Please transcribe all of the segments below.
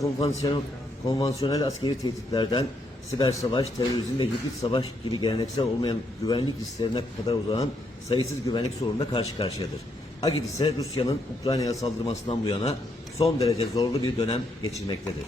konvansiyonel, konvansiyonel askeri tehditlerden siber savaş, terörizm ve hibrit savaş gibi geleneksel olmayan güvenlik risklerine kadar uzanan sayısız güvenlik sorunla karşı karşıyadır. AGİD ise Rusya'nın Ukrayna'ya saldırmasından bu yana son derece zorlu bir dönem geçirmektedir.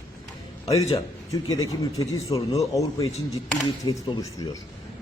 Ayrıca Türkiye'deki mülteci sorunu Avrupa için ciddi bir tehdit oluşturuyor.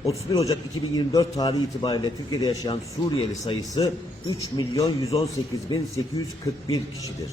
31 Ocak 2024 tarihi itibariyle Türkiye'de yaşayan Suriyeli sayısı 3 milyon 118 bin 841 kişidir.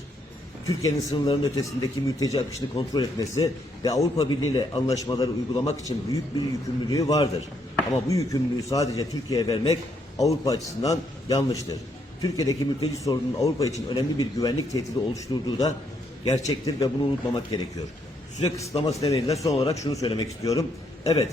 Türkiye'nin sınırlarının ötesindeki mülteci akışını kontrol etmesi ve Avrupa Birliği ile anlaşmaları uygulamak için büyük bir yükümlülüğü vardır. Ama bu yükümlülüğü sadece Türkiye'ye vermek Avrupa açısından yanlıştır. Türkiye'deki mülteci sorununun Avrupa için önemli bir güvenlik tehdidi oluşturduğu da gerçektir ve bunu unutmamak gerekiyor. Süre kısıtlaması nedeniyle son olarak şunu söylemek istiyorum. Evet,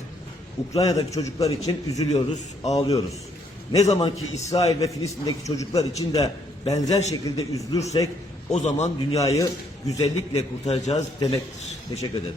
Ukrayna'daki çocuklar için üzülüyoruz, ağlıyoruz. Ne zaman ki İsrail ve Filistin'deki çocuklar için de benzer şekilde üzülürsek o zaman dünyayı güzellikle kurtaracağız demektir. Teşekkür ederim.